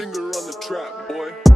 finger on the trap, boy.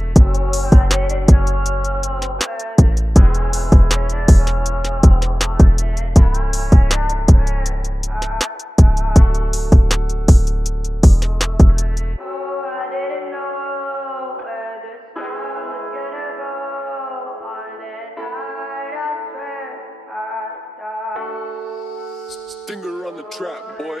Stinger on the trap, boy.